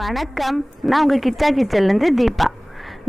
வணக்கம். நான் உங்கள் கிச்சா கிச்சன்லேருந்து தீபா.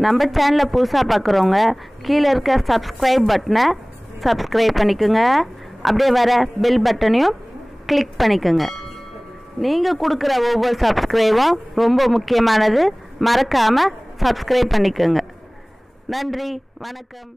நம்ம சேனலில் புதுசாக பார்க்குறவங்க கீழே இருக்க சப்ஸ்கிரைப் பட்டனை சப்ஸ்கிரைப் பண்ணிக்கோங்க. அப்படியே வர பெல் பட்டனையும் கிளிக் பண்ணிக்கோங்க. நீங்கள் கொடுக்குற ஒவ்வொரு சப்ஸ்கிரைபும் ரொம்ப முக்கியமானது. மறக்காமல் சப்ஸ்கிரைப் பண்ணிக்கோங்க. நன்றி. வணக்கம்.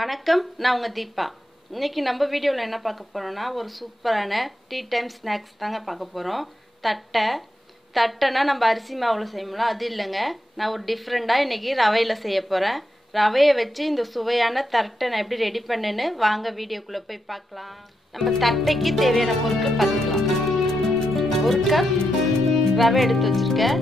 வணக்கம். நான் உங்கள் தீபா. இன்றைக்கி நம்ம வீடியோவில் என்ன பார்க்க போகிறோன்னா ஒரு சூப்பரான டீ டைம் ஸ்நாக்ஸ் தாங்க பார்க்க போகிறோம் தட்டை தட்டைனா நம்ம அரிசி மாவில் செய்யணும்ல அது இல்லைங்க. நான் ஒரு டிஃப்ரெண்ட்டாக இன்றைக்கி ரவையில் செய்ய போகிறேன் ரவையை வச்சு இந்த சுவையான தட்டை நான் எப்படி ரெடி பண்ணுன்னு வாங்க வீடியோக்குள்ளே போய் பார்க்கலாம். நம்ம தட்டைக்கு தேவையான பொருட்கள் பார்த்துக்கலாம். ஒரு கப் ரவை எடுத்து வச்சுருக்கேன்.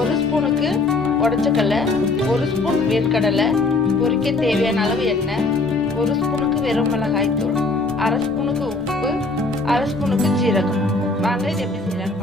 ஒரு ஸ்பூனுக்கு உடச்சக்கடலை ஒரு ஸ்பூன் வேர்க்கடலை பொறிக்க தேவையான அளவு எண்ணெய் ஒரு ஸ்பூனுக்கு வெறும் மிளகாய் தூள் அரை ஸ்பூனுக்கு உப்பு அரை ஸ்பூனுக்கு ஜீரகம். வாங்க இது எப்படி செய்யலான்னு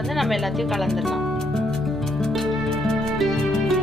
வந்து நம்ம எல்லாத்தையும் கலந்துடலாம்.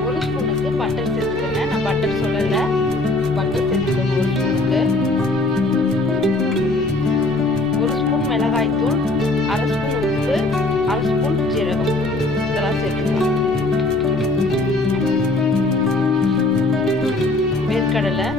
ஒரு ஸ்பூனுக்கு பட்டர் சேர்த்துக்கோங்க. நான் பட்டர் சொல்லலை. பட்டர் சேர்த்துக்கோங்க ஒரு ஸ்பூனுக்கு. ஒரு ஸ்பூன் மிளகாய் தூள் அரை ஸ்பூன் உப்பு அரை ஸ்பூன் ஜீரகம். இதெல்லாம் சேர்த்துக்கலாம். வேர்க்கடலை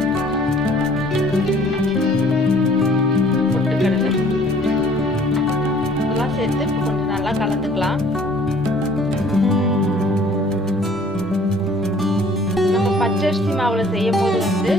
நம்ம பச்சரிசி மாவில் செய்யும் போது வந்து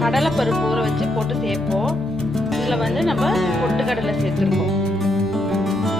கடலை பருப்பு ஊற வச்சு போட்டு சேர்ப்போம். இதில் வந்து நம்ம பொட்டுக்கடலை சேர்த்துருக்கோம்.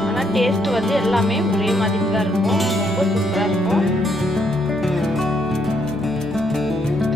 ஆனால் டேஸ்ட் வந்து எல்லாமே ஒரே மாதிரி தான் இருக்கும். ரொம்ப சூப்பராக இருக்கும்.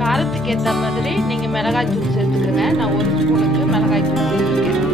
காரத்துக்கு ஏற்ற மாதிரி நீங்கள் மிளகாய் தூள் சேர்த்துக்கோங்க. நான் ஒரு ஸ்பூனுக்கு மிளகாய் தூள் சேர்த்துருக்கேன்.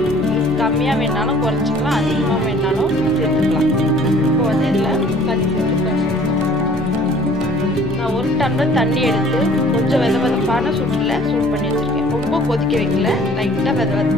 கம்மியாக வேணாலும் குறைச்சிக்கலாம் அதிகமாக வேணாலும் சேர்த்துக்கலாம். டம்ளர் தண்ணி எடுத்து கொஞ்சம் வெத வெதப்பான சூட்டில் சூட் பண்ணி வச்சுருக்கேன். ரொம்ப கொதிக்க வைக்கல. லைட்டாக வெத வெத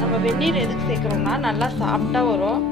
நம்ம வெந்நீர் எதுக்கு சேர்க்குறோம்னா நல்லா சாஃப்டாக வரும்.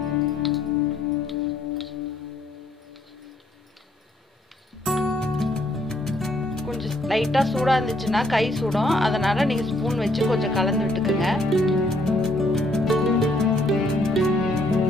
கொஞ்சம் லைட்டாக சூடாக இருந்துச்சுன்னா கை சூடும். அதனால் நீங்கள் ஸ்பூன் வச்சு கொஞ்சம் கலந்து விட்டுக்குங்க.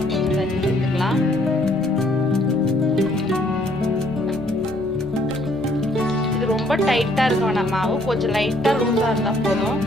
தண்ணி சேர்த்துக்கலாம். ரொம்ப டைட்டாக இருக்க வேணாம் மாவு கொஞ்சம் லைட்டாக லூஸாக இருந்தால் போதும்.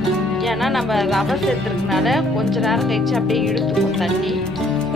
ஏன்னா நம்ம ரவை சேர்த்துருக்கனால கொஞ்ச நேரம் கழிச்சு அப்படியே இழுத்துக்கும் தண்ணி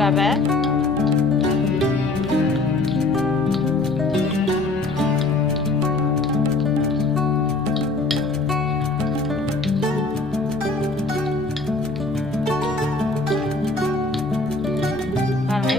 ரவை.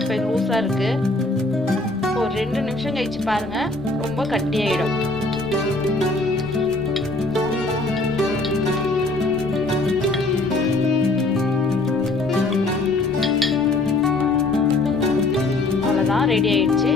இப்போ லூஸாக இருக்குது இப்போ ஒரு ரெண்டு நிமிஷம் கழிச்சு பாருங்கள் ரொம்ப கட்டியாயிடும். அவ்வளோதான் ரெடி ஆயிடுச்சு.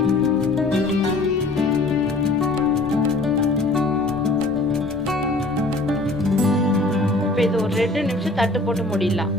இப்போ இது ஒரு ரெண்டு நிமிஷம் தட்டு போட்டு முடியலாம்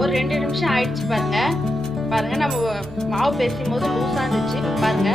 ஒரு ரெண்டு நிமிஷம் ஆயிடுச்சு பாருங்க. பாருங்க நம்ம மாவு பேசும் போது லூஸாக இருந்துச்சு. பாருங்கள் பாருங்க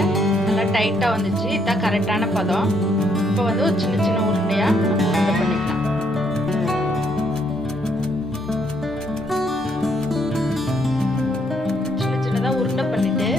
நல்லா டைட்டாக வந்துச்சு. இதான் கரெக்டான பதம். இப்போ வந்து ஒரு சின்ன சின்ன உருண்டையாக நம்ம உருண்டை பண்ணிக்கலாம். சின்ன சின்னதாக உருண்டை பண்ணிவிட்டு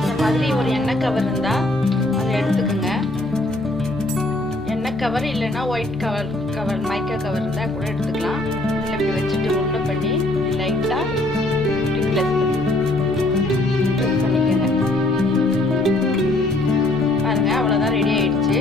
இந்த மாதிரி ஒரு எண்ணெய் கவர் இருந்தால் அதை எடுத்துக்கோங்க. எண்ணெய் கவர் இல்லைன்னா white cover cover mica cover இருந்தால் கூட எடுத்துக்கலாம். இதில் இப்படி வச்சுட்டு ஒன்று பண்ணி லைட்டாக ப்ளஸ் ப்ளஸ் பண்ணிக்கோங்க. பாருங்க அவ்வளோதான் ரெடி ஆயிடுச்சு.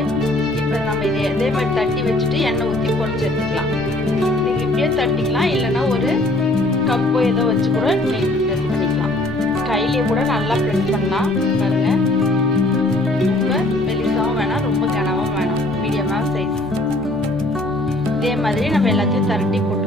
இப்போ நம்ம இதை இதே மாதிரி தட்டி வச்சுட்டு எண்ணெய் ஊற்றி பொறிச்சு எடுத்துக்கலாம். நீங்கள் இப்படியே தட்டிக்கலாம் இல்லைன்னா ஒரு கப்போ ஏதோ வச்சு கூட நீங்கள் ப்ரெஸ் பண்ணிக்கலாம். கையிலேயே கூட நல்லா ப்ரெஸ் பண்ணலாம். பாருங்க. ரொம்ப மெலிசாவும் வேணாம் ரொம்ப கனவும் வேணாம். மீடியமாக சைஸ் இதே மாதிரி நம்ம எல்லாத்தையும் திரட்டி போட்டு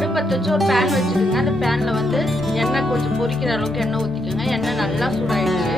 அடுப்பத்தை வச்சு ஒரு பேன் வச்சுக்கோங்க அந்த பேனில் வந்து எண்ணெய் கொஞ்சம் பொரிக்கிற அளவுக்கு எண்ணெய் ஊற்றிக்கோங்க எண்ணெய் நல்லா சூடாயிடுச்சு.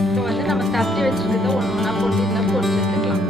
இப்போ வந்து நம்ம தட்டி வச்சுருக்கிறத ஒன்று ஒன்றா போட்டு இருந்தால் எடுத்துக்கலாம்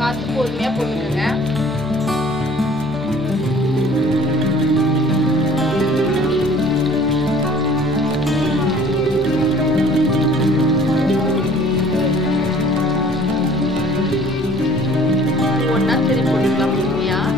பார்த்து பொறுமையாக போட்டுக்கோங்க ஒன்றா திருப்பி போட்டுக்கலாம் பொறுமையாக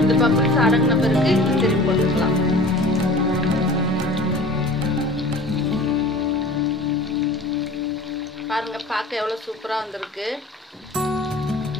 இந்த பப்பிள்ஸ் அடங்கின பிறகு இது திருப்பி போட்டுக்கலாம். பாருங்க பார்க்க எவ்வளோ சூப்பராக வந்திருக்கு.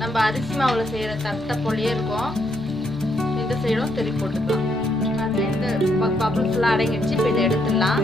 நம்ம அரிசி மாவில் செய்கிற தட்டை போலியே இருக்கும். இந்த சைடும் திருப்பி போட்டுக்கலாம். அந்த இந்த பப்பிள்ஸ் எல்லாம் அடங்கிடுச்சு இப்போ இதை எடுத்துடலாம்.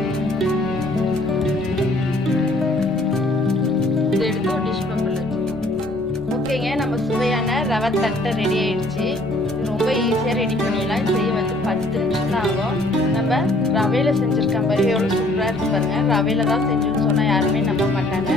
ரவை தட்டை ரெடி ஆயிடுச்சு. ரொம்ப ஈஸியாக ரெடி பண்ணிடலாம். இது வந்து பத்து நிமிஷம் தான் ஆகும். நம்ம ரவையில் செஞ்சுருக்கோம் பாருங்க எவ்வளோ சூப்பராக இருக்கு பாருங்க. ரவையில் தான் செஞ்சுன்னு சொன்னால் யாருமே நம்ப மாட்டாங்க.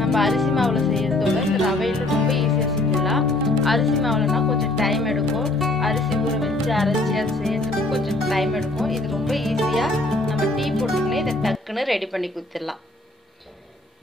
நம்ம அரிசி மாவில் செய்யறதோட இந்த ரவையில் ரொம்ப ஈஸியாக செஞ்சிடலாம். அரிசி மாவுலனா கொஞ்சம் டைம் எடுக்கும். அரிசி ஊற வச்சு அரைச்சி அதை செய்யறதுக்கு கொஞ்சம் டைம் எடுக்கும். இது ரொம்ப ஈஸியாக நம்ம டீ போட்டுக்கினே இதை டக்குன்னு ரெடி பண்ணி கொடுத்துடலாம்.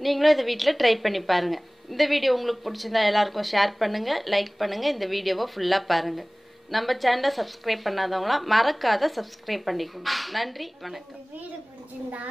நீங்களும் இதை வீட்டில் ட்ரை பண்ணி பாருங்கள் இந்த வீடியோ உங்களுக்கு பிடிச்சிருந்தா எல்லாருக்கும் ஷேர் பண்ணுங்கள் லைக் பண்ணுங்கள் இந்த வீடியோவை ஃபுல்லாக பாருங்கள் நம்ம சேனலை சப்ஸ்கிரைப் பண்ணாதவங்களாம் மறக்காத சப்ஸ்கிரைப் பண்ணிக்கோங்க. நன்றி வணக்கம். வீடியோ பிடிச்சிருந்தா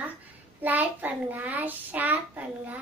லைக் பண்ணுங்க ஷேர் பண்ணுங்க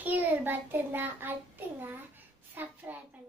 கீழே பட்டன் அழுத்துங்க சப்ஸ்கிரைப் பண்ணுங்க.